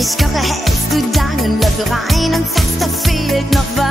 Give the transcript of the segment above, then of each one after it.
Ich koche, hältst du deinen Löffel rein und sagst, da fehlt noch was.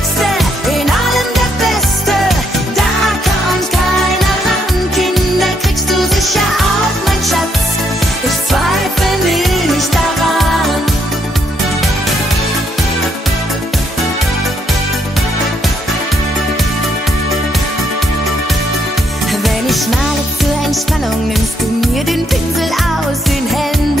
Schmale zur Entspannung nimmst du mir den Pinsel aus den Händen.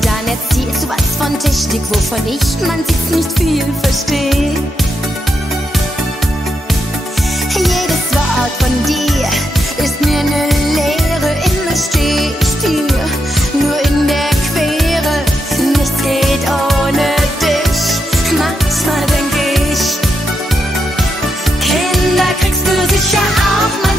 Dann erzählst du was von Technik, wovon ich, man sieht's nicht viel, verstehe.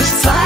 time.